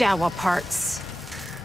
Jawa parts.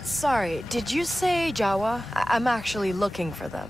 Sorry, did you say Jawa? I am actually looking for them.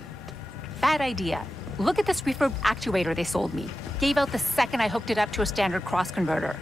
Bad idea. Look at this refurb actuator they sold me. Gave out the second I hooked it up to a standard cross converter.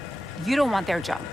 You don't want their junk.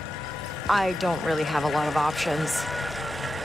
I don't really have a lot of options.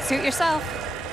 Suit yourself.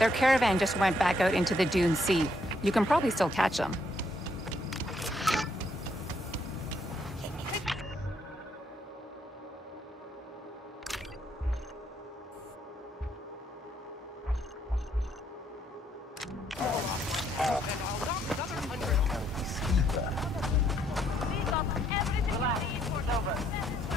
Their caravan just went back out into the Dune Sea. You can probably still catch them.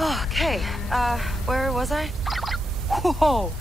Okay, uh, where was I? Whoa!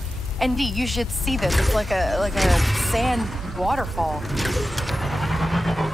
ND, you should see this. It's like a like a sand waterfall.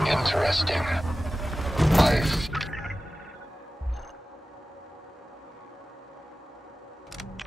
Interesting. I've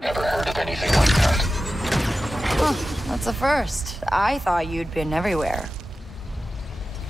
never heard of anything like that. Huh, that's a first. I thought you'd been everywhere.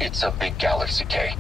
It's a big galaxy, Kay.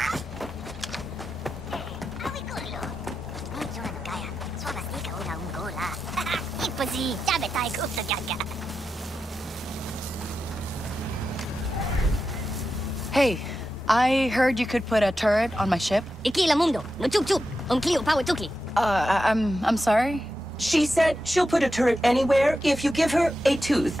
I heard you could put a turret on my ship. Ikila mundo, no chup chup, um clio power tuki. Uh, I'm, I'm sorry? She said she'll put a turret anywhere if you give her a tooth.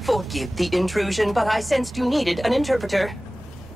Forgive the intrusion, but I sensed you needed an interpreter.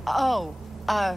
Oh, uh,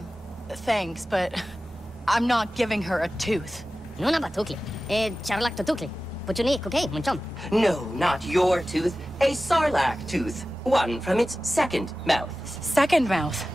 thanks, but I'm not giving her a tooth. No na batukli. Eh, charlak tutukli. Puchunik, okay, munchom. No, not your tooth. A sarlacc tooth. One from its second mouth. Second mouth?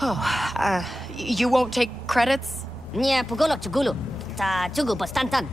Oh, uh, You won't take credits? Nie pugolo chugulu. Ta chugu bastantan.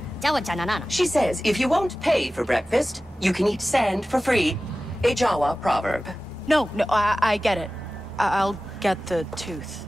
She says if you won't pay for breakfast, you can eat sand for free. A Jawa proverb. No, no, I, I get it. I- I'll get the tooth.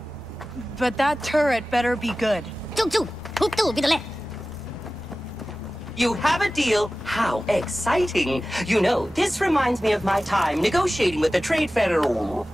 But that turret better be good. Chug chug. Hoop tu bidale. You have a deal? How exciting! You know, this reminds me of my time negotiating with the Trade Federal.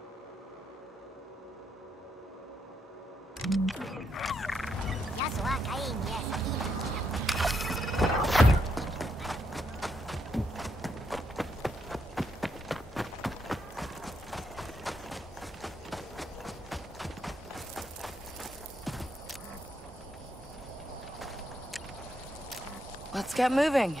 Moving.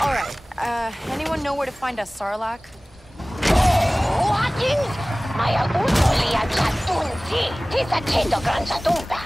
All right. Uh, anyone know where to find a Sarlacc? What? Maya utulia chatunzi. Tisa cheto gran chatunga.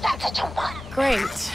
That's a chumpa. Great.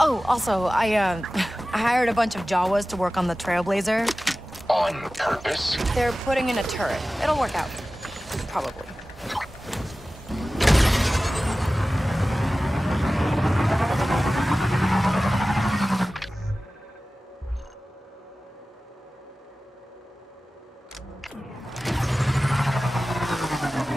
Oh, also, I, uh, I hired a bunch of Jawas to work on the Trailblazer. On purpose? They're putting in a turret. It'll work out. Probably.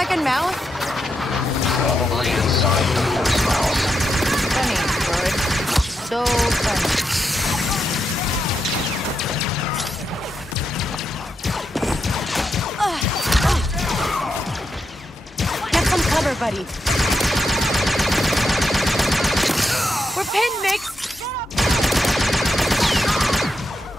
Second mouth?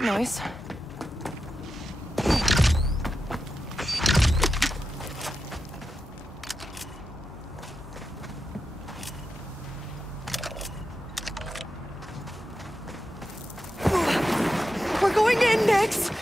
That noise? We're going in next.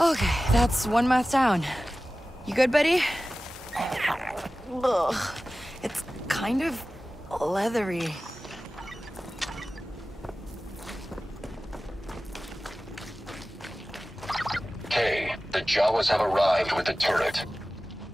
Okay, that's one mouth down. You good, buddy? Ugh. It's kind of leathery. Kay, the Jawas have arrived with the turret.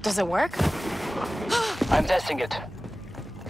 Does it work? I'm testing it.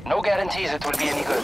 No guarantees it will be any good.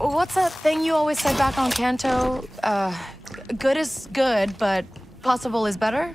What's that thing you always said back on Canto? Uh, good is good, but possible is better?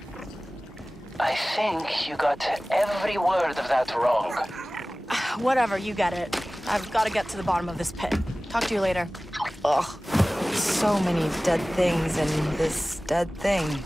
I think you got every word of that wrong. Whatever, you get it. I've got to get to the bottom of this pit. Talk to you later. Ugh. So many dead things in this dead thing.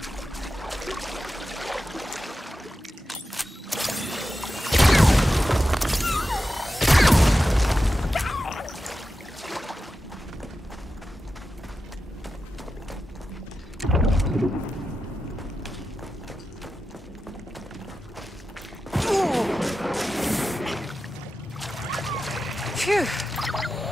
Phew.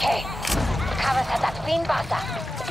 Hey, cover sa that fin basa.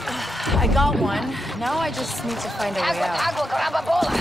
Uh, I got one. Now I just need to find a way out. agua, graba bola.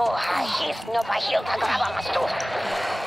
Oh, his no pahil ka graba mas tu.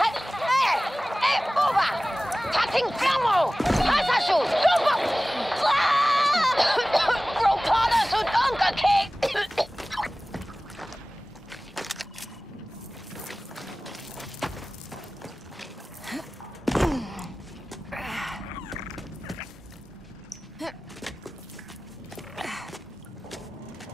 Hey, hey, hey, uva. Tating. Hasa su, super.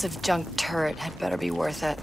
Piece of junk turret had better be worth it.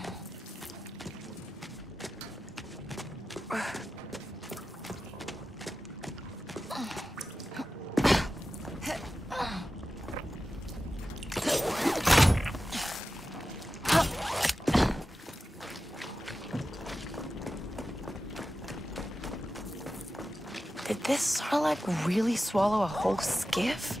Sarlacc really swallow a whole skiff?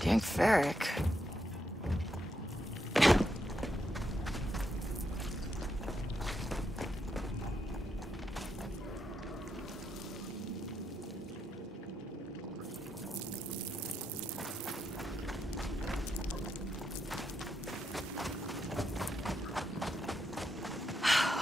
Dank farrik.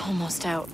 Almost out.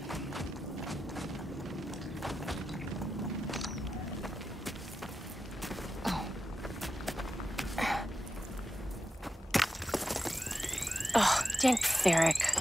Oh, dank farrik.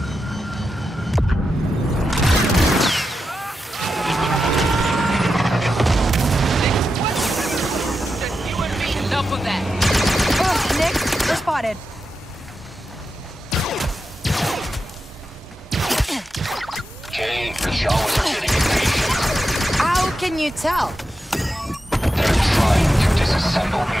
Can you tell? They're trying to disassemble me.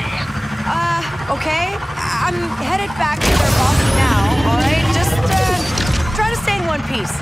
Uh, okay. I'm headed back to their boss now, alright? Just, uh, try to stay in one piece.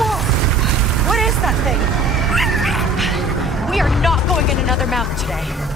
Whoa! What is that thing? We are not going in another mouth today.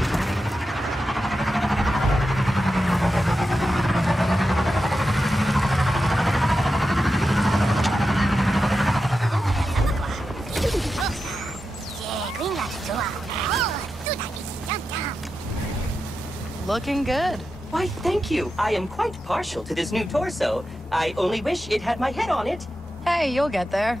Looking good. Why, thank you. I am quite partial to this new torso. I only wish it had my head on it. Hey, you'll get there.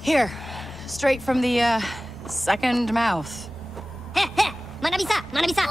Here, straight from the, uh, second mouth. Heh heh! Manabisa! Manabisa!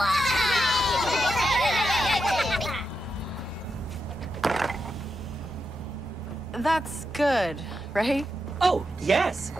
That's good, right? Oh, yes.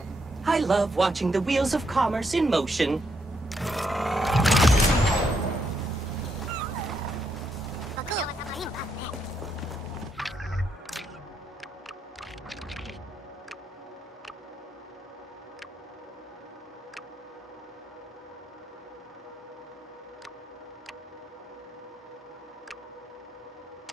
I love watching the wheels of commerce in motion.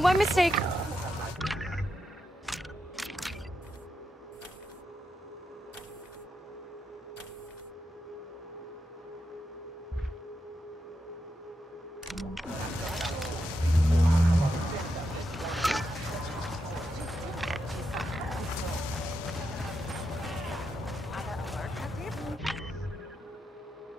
My mistake.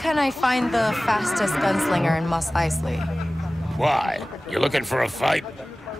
Can I find the fastest gunslinger in Mos Eisley? Why? You looking for a fight?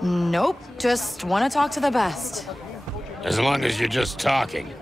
Nope, just want to talk to the best. As long as you're just talking.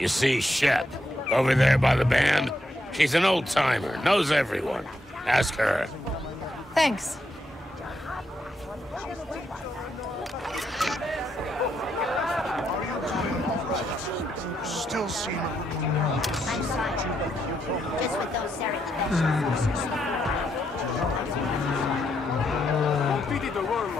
You see Shep, over there by the band? She's an old timer, knows everyone. Ask her. Thanks.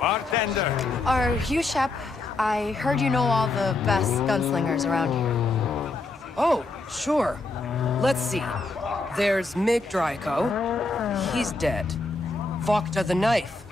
Bartender. Are you Shep? I heard you know all the best gunslingers around here. Oh, sure. Let's see. There's Mig Draco. He's dead. Vokta the Knife.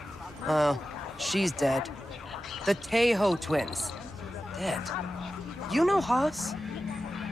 Uh, she's dead. The Tejo twins. Dead. You know Haas?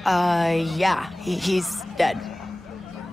Uh, yeah, he, he's dead.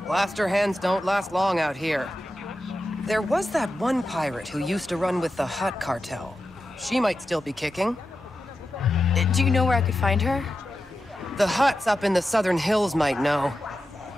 Blaster hands don't last long out here. There was that one pirate who used to run with the Hutt Cartel. She might still be kicking. Uh, Do you know where I could find her? The Hutts up in the southern hills might know.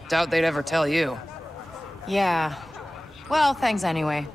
Doubt they'd ever tell you. Yeah. Well, thanks anyway.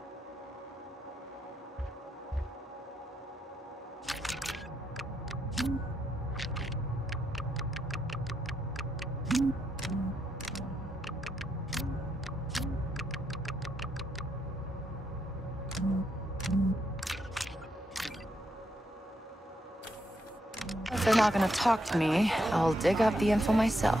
If they're not gonna talk to me, I'll dig up the info myself.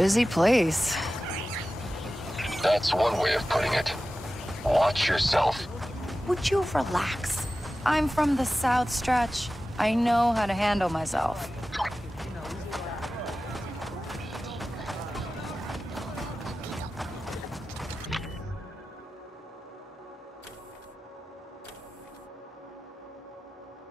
Busy place. That's one way of putting it. Watch yourself. Would you relax? I'm from the South Stretch. I know how to handle myself.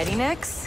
Ready, Nix?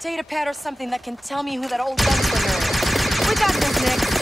Data pad or something that can tell me who that old gunslinger is. We got this, Nix.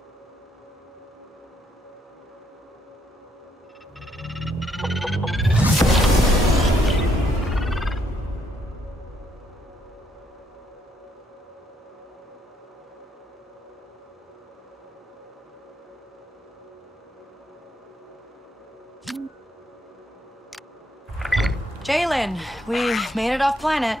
Jaylen, we made it off planet.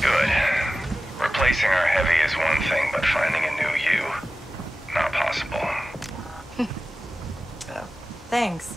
Good. Replacing our heavy is one thing, but finding a new you, not possible. Thanks.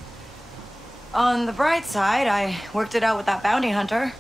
On the bright side, I worked it out with that bounty hunter.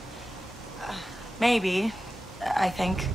Uh, maybe. I think.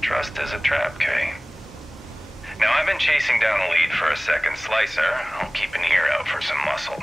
Trust is a trap, Kay. Now, I've been chasing down a lead for a second slicer. I'll keep an ear out for some muscle.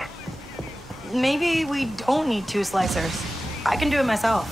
Maybe we don't need two slicers. I can do it myself.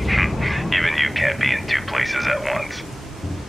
Even you can't be in two places at once.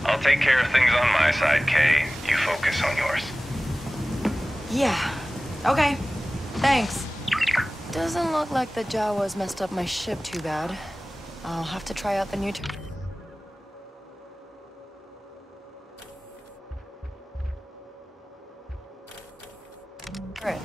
I'll take care of things on my side, Kay. You focus on yours. Yeah. Okay. Thanks. Doesn't look like the Jawas messed up my ship too bad. I'll have to try out the new. Right.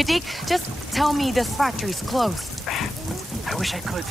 Kadik, just tell me this factory's closed. I wish I could.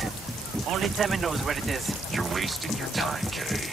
Only Temin knows where it is. You're wasting your time, Kay.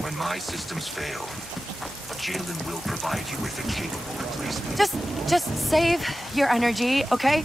When my systems fail, Jaylen will provide you with a capable replacement. Just, just save your energy, okay?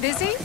Busy?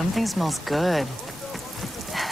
Something smells good.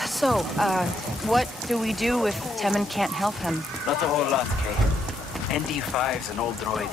So, uh, what do we do if Temin can't help him? Not a whole lot, Kay. ND5's an old droid.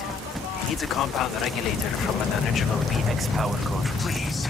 He needs a compound regulator from an original BX power core. Please,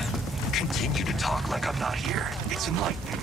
continue to talk like I'm not here. It's enlightening.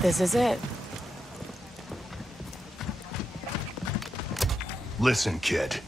This is it. Listen, kid.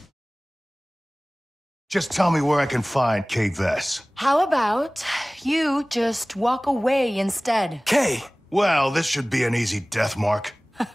Just tell me where I can find Kay Vess. How about you just walk away instead? Kay! Well, this should be an easy death mark.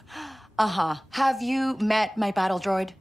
Uh-huh. Have you met my battle droid?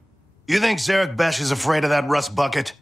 You think Zerek Besh is afraid of that rust bucket?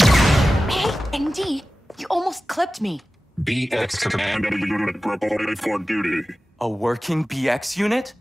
Hey, ND, you almost clipped me. BX Commander unit reported for duty. A working BX unit?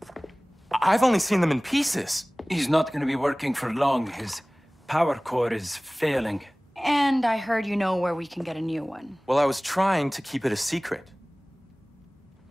I- I've only seen them in pieces. He's not going to be working for long. His power core is failing. And I heard you know where we can get a new one. Well, I was trying to keep it a secret.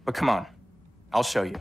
But come on, I'll show you.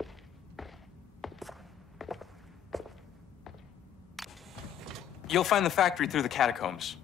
You'll find the factory through the catacombs.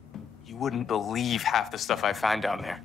You wouldn't believe half the stuff I find down there.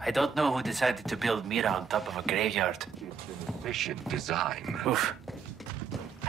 I don't know who decided to build Mira on top of a graveyard. It's an efficient design. Oof.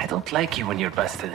I don't like you when you're busted.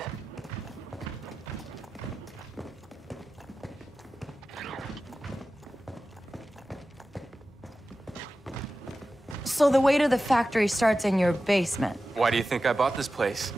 So the way to the factory starts in your basement. Why do you think I bought this place?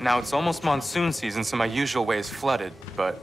Now it's almost monsoon season, so my usual way is flooded, but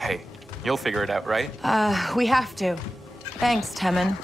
hey, you'll figure it out, right? Uh, we have to. Thanks, Temin.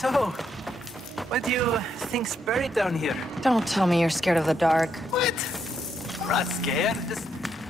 So, what do you think's buried down here? Don't tell me you're scared of the dark. What? I'm not scared. Just,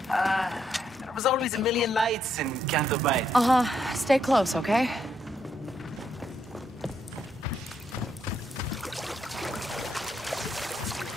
uh, there was always a million lights in Canto Bight. Uh-huh. Stay close, okay?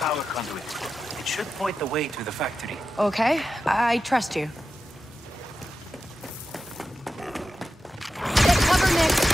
Power conduit. It should point the way to the factory. Okay. I trust you. Take cover, Nix.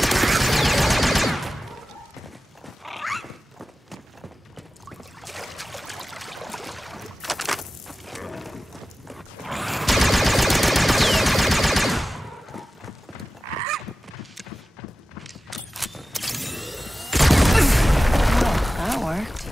Oh, that worked.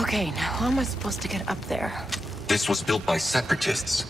Okay, now how am I supposed to get up there? This was built by separatists.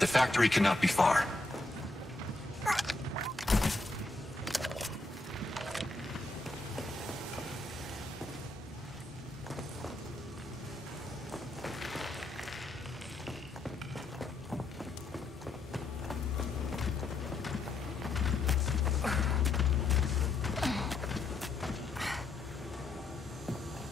The factory cannot be far.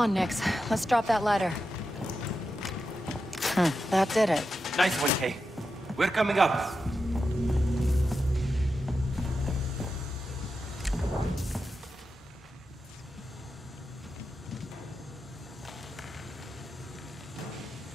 On, Nix. Let's drop that ladder. Hmm, that did it. Nice one, Kay. We're coming up.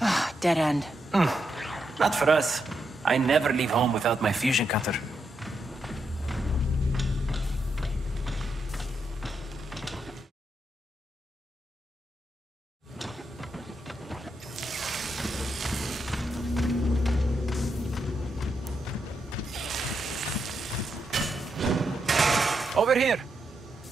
Ah, dead end. Not for us. I never leave home without my fusion cutter.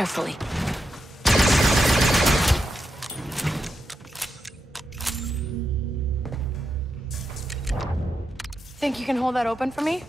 Carefully. Think you can hold that open for me?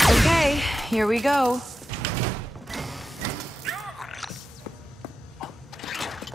Okay, here we go.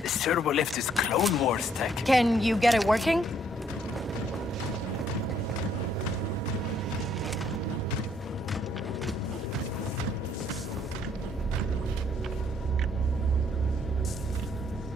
This turbo lift is Clone Wars tech. Can you get it working?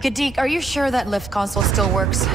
Gadik, are you sure that lift console still works?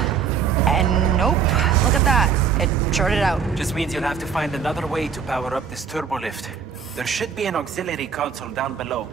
And nope. Look at that. It shorted out. Just means you'll have to find another way to power up this turbo lift. There should be an auxiliary console down below.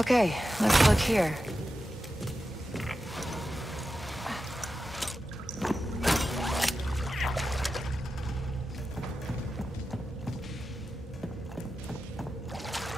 Okay, let's look here.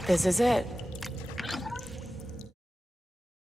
This is it.